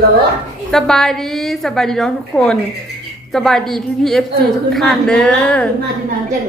เหรอสบายดีสบายดีน้องทุกคน สบายดีพี่พีเอฟซีทุกท่านเด้อขึ้นมาที่นั่นเจ้า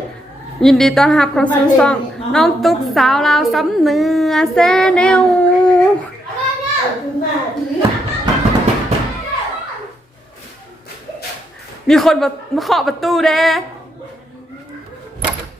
ยินดีต้อนรับเข้าสู่ช่อง น้องตุ๊กสาวลาวสำเนือแซแนวมีคนมามาเคาะประตูเด้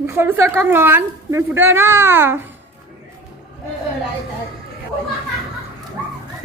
มีคนมาเสื้อกล้องร้อนเป็นผู้เดินน่ะ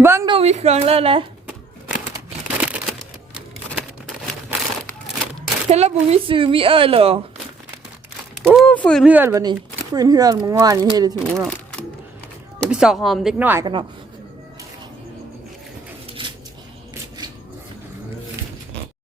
เบิ้งดูมีเครื่องเลยเลย เห็นแล้วบุมีซื้อมีเอ้ยเหรออู้ฝืนเฮือนวะนี่ฝืนเฮือนมึงว่านี่เฮ็ดได้ถูกเนาะเดี๋ยวไปสอกหอมเด็กหน่อยกันเนาะ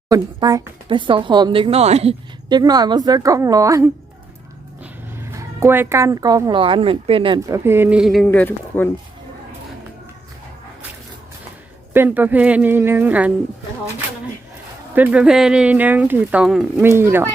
คนไปไปสอกหอมเด็กหน่อย เด็กหน่อยมาเสื้อกองร้อนกล้วยก้านกองร้อนเหมือนเป็นอันประเพณีหนึ่งเด้อทุกคน เป็นประเพณีหนึ่งอัน เป็นประเพณีหนึ่งที่ต้องมีเนาะ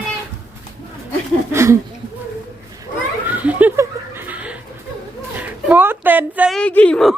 หมูเต้นจะอีกกี่หมู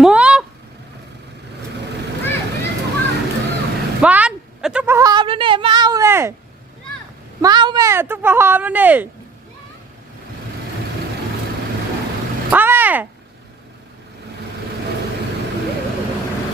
หมูวานตุ๊กปลาหอมแล้วเนี่ยมาเอาเลยมาเอาแม่ตุ๊กปลาหอมแล้วนี่มาแม่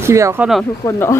ชีเบียวเขาเนาะทุกคนเนาะ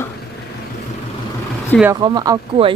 ชีเบียวเขามาเอากล้วย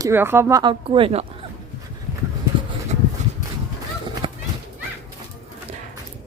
คิดว่าเขามาเอากล้วยเนาะ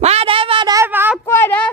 มาเด้มาเด้มาเอากล้วยเด้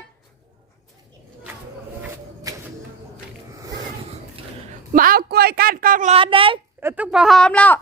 มาเอากล้วยกันกองร้อนเด้เออตุ๊กปลาหอมแล้ว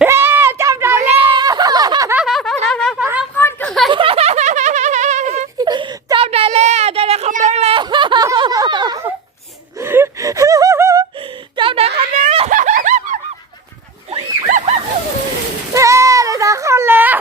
เอ๊ะจำได้แล้วจำได้แล้วจำได้คำนึงแล้วจำได้คำนึงเอ๊ะได้สักคนแล้ว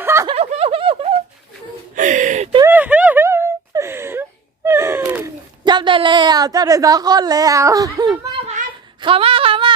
จำได้ แล้วจำได้สักคนแล้วขามาขามา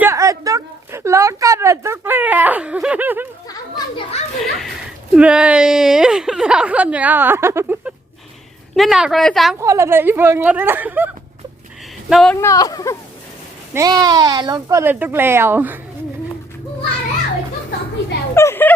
อย่าเอ็ดตุกล้อกัดเอ็ดตุกเลยอะเลยสามคนอย่างเอาอะนี่หนักเลยสามคนแล้วเลยอีเฟิงแล้วด้วยนะน้องน้องแน่ลงก้นเลยตุกแล้วไ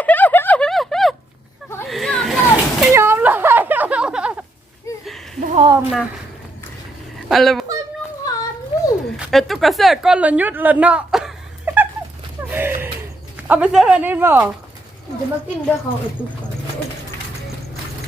ม่ยอมเลยพร้อมนะอะไรวะเอ็ดตุกกระเสือกก้นละยุดละเนาะเอาไปเสือนี่บ่จะมากินด้วยเขาไอ้ตุ๊กก่อน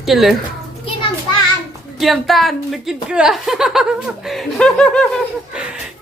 กินเลย กินน้ำตาลกินน้ำตาลหรือกินเกลือ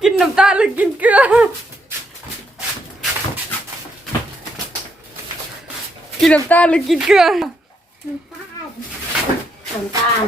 กินน้ำตาลหรือกินเกลือ กินน้ำตาลหรือกินเกลือ น้ำตาล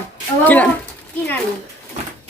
กินอะ กินอัน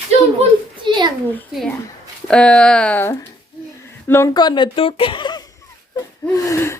จุ่มพุ่นเจียงเจียเออ ลงก้นเนอยตุ๊ก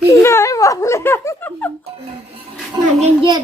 เหนื่อยหมดเลยน้ำเย็นเย็น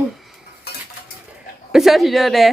ไปเชื่อทีเดียวเด้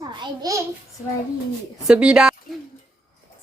สวัสดีสวัสดีสบีได้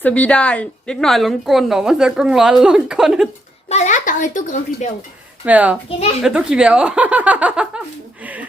สบีได้เด็กหน่อยลงก้นเหรอมาเสือกงร้อนลงก้นมาแล้วต่อไอ้ตุ๊กกับพี่เบลไม่เหรอกินได้เอตุ๊กขี้เบียว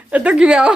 เอตุ๊กขี้เบียว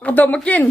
เอาตัวมากิน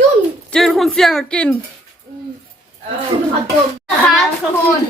จุ่มจืนคุณเสียงก็กินจุ่มข้าวต้มครับคุณ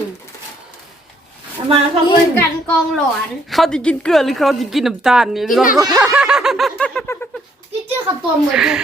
มาเขากิเพิ่นนกันกองหลอนเขาจะกินเกลือหรือเขาจะกินน้ำตาลนี่ลองก็กินเจ้าข้าวต้มเหมือนกัน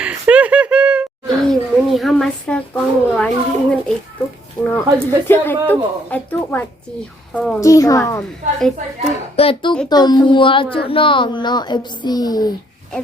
นี่มื้อนี้เฮามาเซอร์กองหลอนยืมเงินไอ้ตุ๊กเนาะเขาจะไปชื่เชื่ออไอ้ไอ้ตุ๊ตุ๊กกไอ้ตุ๊กว่าจีหอมจีหอม ไอ้ตุ๊กเออตุกตัวมัวจุน้องเนาะ FC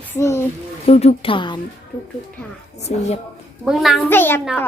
FC ทุกทุกๆฐานทุกทุกๆทางเสียบเบิ่งนางเสียบเนาะ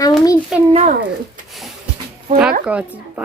นางมีนเป็นน้องแล้วก็จะไป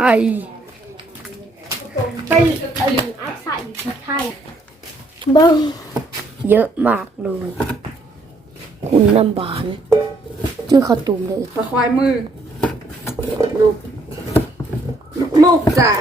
ไปเอิ้นอาศัยอยู่ที่ไทยเบิ้งเยอะมากเลย คุณน้ำบานจุชื่อข้าวต้มเลยตะควายมือ ลูก ลูกๆจ๋า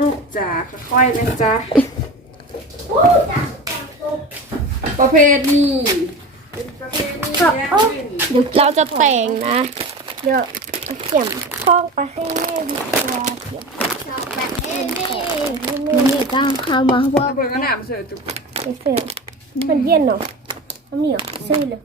ลูกๆจ๋าค่อยๆนะจ๊ะประเพณีเป็นประเพณีแย่ขึ้นเดี๋ยวเราจะแต่งนะ เดี๋ยวเอาเข็มคล้องไปให้แม่ดีกว่าเข็มแบบนี้นี่มันนี่ก็เข้ามาว่าเอาเบิ่งก็หนามเสือจุกไอเฟล มันเย็นเนาะน้ำเหนียวซื่อเลย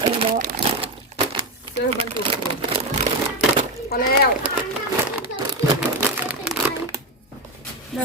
ไอ้บอเสือบรรจุคนพอแล้ว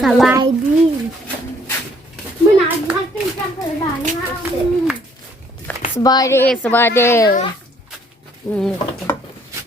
สบายดีเมื่อนานพักเป็นกันเถิดหลานนะสบายดีสบายดีอืม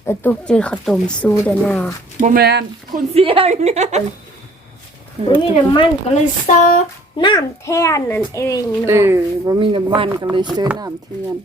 ไอ้ตุ๊กจืดข้าวต้มสู้เด้อนะโมแมนคุณเสียงมันมีน้ำมันก็เลยเซอร์ น้ำแทนนั่นเองเอเนาะอบ่มีน้ำมันก็เลยซื้อน้ำเทียน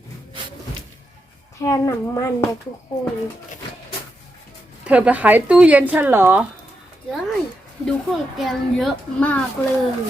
แทนน้ำมันนะทุกคนเธอไปขายตู้เย็นฉันเหรอใช่ดูเครื่องแกงเยอะมากเลย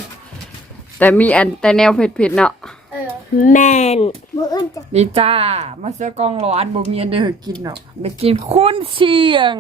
แต่มีอันแต่แนวเผ็ดๆเนาะ เออแมนมืออื่นจะนี่จ้า มาซื้อกองร้อนบ่มีอันเด้อกินเนาะได้กินคุ้นเชียง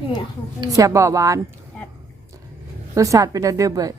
เนี่ยเสียบ่หวาน รสชาติเป็นอันเดิมเบ่ย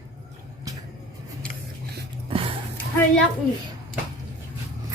ให้ยักอีก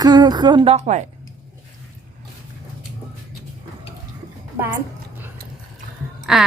คือคือฮอนดอกไว้บ้านอ่า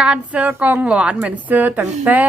การเซอร์กองหลอนเหมือนเซอร์ตั้งแต่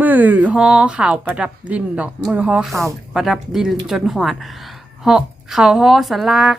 มือห่อข่าวประดับดินดอก มือห่อข่าวประดับดินจนหอดห่อข่าวห่อสลาก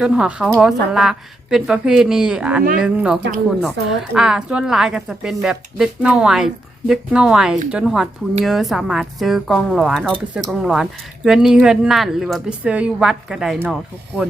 จนหอดข่าวห่อสลากเป็นประเพณีอันหนึงเนาะทุกคนเนาะอ่า ส่วนหลายก็จะเป็นแบบเด็กน้อยเด็กน้อย จนหอดผู้เยอะสามารถซื้อกองหลอนเอาไปซื้อกองหลอนเพื่อนนี่เพื่อนนั่น หรือว่าไปซื้ออยู่วัดก็ได้เนาะทุกคน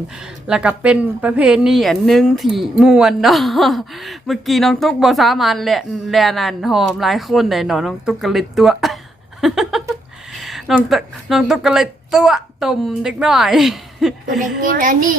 แล้วก็เป็นประเพณีอันหนึงที่มวนเนาะเมื่อกี้น้องตุ๊กบ่สามารถแลแลนันหอมหลายคนได้เนาะน้องตุ๊กก็เลยตัวน้องตุ๊กน้องตุ๊กก็เลยตัวต้มเด็กน้อยก็ได้กินอันนี้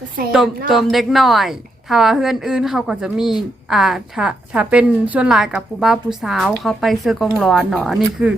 ก็ใส่ต้มต้มเด็กน้อย ถ้าว่าเพื่อนอื่นเขาก็จะมี อ่า ถ้าถ้าเป็นส่วนหลายกับผู้บ้าวผู้สาวเขาไปเสื้อกองร้อนเนาะอันนี้คือ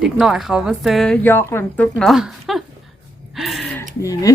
เด็กน้อยเขามาเสื้อยอกหลังตุกเนาะ นี่นี่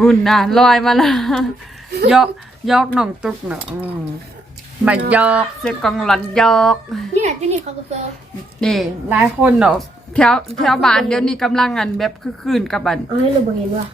หุ่นน่ะลอยมาละยอกยอกน้องตุกเนาะอืม มายอกเสื้อกองร้อนยอกเนี่ยที่นี่เขาก็เจอนี่หลายคนเนาะแถวแถวบ้านเดี๋ยวนี้กำลังกันแบบคือคืนกับบันเอาให้เราบ่เห็นว่า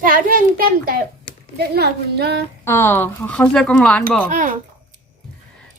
แถวเท่งเต็มแต่เด็กหน่อยคนเนอะอ๋อเขาเขาเสื้อกองร้อนบอกอ่า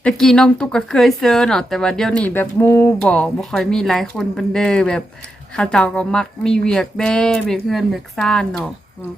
ตะกี้น้องตุ๊กก็เคยเซอร์เนาะแต่ว่าเดี๋ยวนี้แบบหมู่บอกบ่ค่อยมีหลายคนเป็นเด้อแบบเข้าเจ้าก็มักมีเวียกแด้เวียกเพื่อนเวียกซ่านเนาะอืม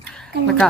แล้วก็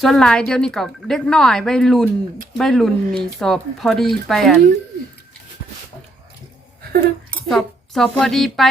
ส่วนหลายเดี๋ยวนี้ก็เด็กน้อยใบรุ่นใบรุ่นนี่สอบพอดีไปอันสอบสอบพอดีไป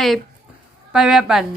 ไปแบบอัน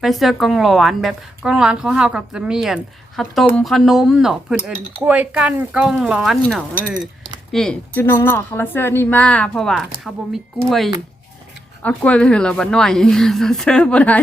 ไปเสื้อกองร้อนแบบกองร้อนเของเฮาก็จะมีอันข้าวต้มขนมเนาะเพิ่นเอิ้นกล้วยกั้นกองร้อนเนาะเออนี่จุดน้องๆเขาละเสื้อนี่มาเพราะว่าเขาบ่มีกล้วยเอากล้วยไปเถอะละบัดหน่อยเสื้อบ่ได้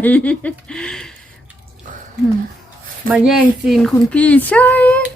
มมาแย่งซีนคุณพี่ใช่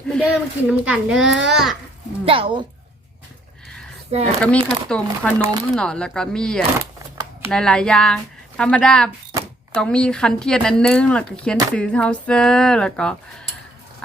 มาเด้อมากินน้ำกันเด้อเดี๋ยวแซ่แล้วบก็มีขาวต้มขนมเนาะแล้วก็มีอะหลายๆอย่าง ธรรมดาต้องมีคันเทียนอันนึง แล้วก็เขียนซื้อเฮาเซอร์แล้วก็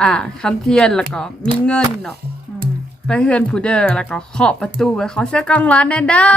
อ่า คันเทียนแล้วก็มีเงินเนาะอืมไปเฮือนผู้เด้อแล้วก็เคาะประตูไว้ขอเสื้อกลางร้านแน่เด้อ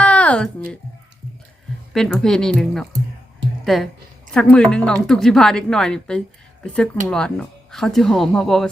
อย่างงี้เป็นประเพณีหนึ่งเนาะแต่สักมือหนึงน้องตุกจิพาเด็กหน่อยนี่ไป ไปเสื้อกลางร้านเนาะเขาจะหอมมาบอกว่า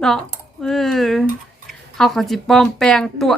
เนาะเออเขาเขาจิปลอมแปลงตัว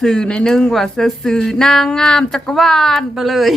สื่อในอยนึงว่าเสื้อสื่อนางงามจักรวาลไปเลย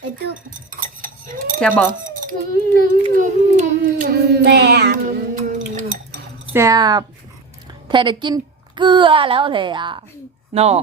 ไอ้ตุ๊กแค่บอกแซ่บแซ่บแท้ได้กินเกลือแล้วแท้อะเนาะ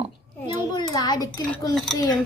ยังบุญหลายเด็กกินกุนเตียง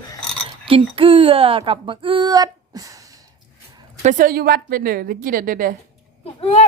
กินเกลือกับมะเอือด ไปเซอร์อยู่วัดเป็นเด้อได้กินเด้อเด้อเด้อเอื้อ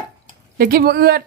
ได้กินมะเอือด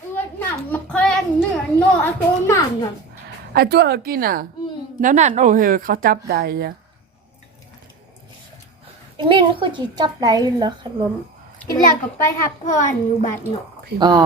เอื้อหนำมาแค่เนื้อโน่อาโตหนำน่ะไอ้จั่วเขากินอะอืมแล้วนั่นโอ้โหเขาจับได้อะไอ้มินคือจีจับได้เหรอขนมกินแล้วก็ไปทับพรอยู่บัดเนาะอ๋อ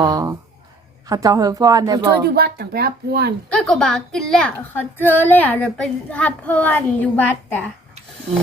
เขาเจ้าเฮอฟ้อนได้เขาบ่เจออยู่วัดต่างไปรับพวนก็ก็บากินแล้วเขาเจอแล้วเดี๋ยวไปรับพวนอยู่วัดอะ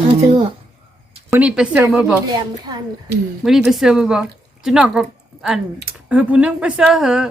เขาเจอ มื้อนี้ไปเซิร์ฟบ่บ่เรียนทันมื้อนี้ไปเซิร์ฟบ่บ่จุน้องก็อันเฮอผู้หนึงไปเซิร์ฟเฮอ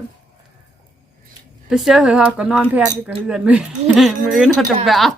ไปเซิร์ฟเฮอเฮาก็นอนแพทย์อยู่กับเฮือนมื้อมื้ออื่นเราจะไปเอา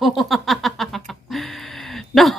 เนาะ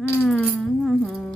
อืม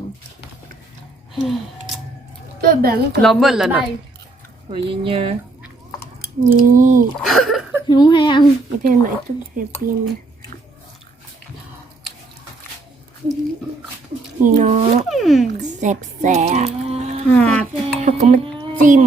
ตัวแบงค์เราเบิ่นแล้วน่ะโอ้ยเยอะนี่หิวแห้งไอเพนไหนตุ้มเสียปีนนี่ เนาะแสบแสบแล้วก็มาจิ้ม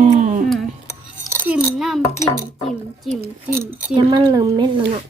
จิ้มน้ำจิ้มจิ้มจิ้มจิ้มจิ้มมันเริ่มเม็ดแล้วเนาะ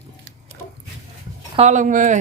ทอลงเลย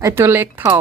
ไอตัวเล็กเท่า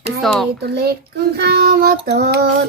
ไปสอบไตัวเล็กของข้าวมาโต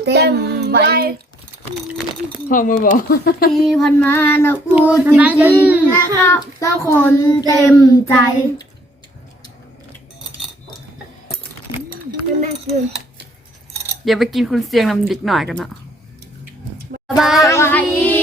เต็มใบพอมือบอกที่พันมานะพูดจริงๆนะครับเจ้าคนเต็มใจ แม่คือเดี๋ยวไปกินคุณเสียงนำดิกหน่อยกันเนาะบายดี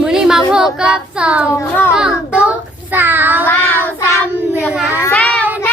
มื้อนี้มาพบกับสองน้องตุ๊กสาวลาวซ้ำเหนือแซวแน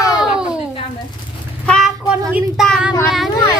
วพาคนกินตามแล้วด้วย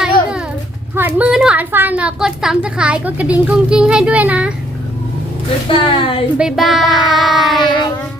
หอดมือหอดฟันเนาะกดซ้ำจะขายกดกระดิ่งกุ้งกิ้งให้ด้วยนะ บ๊ายบาย บ๊ายบาย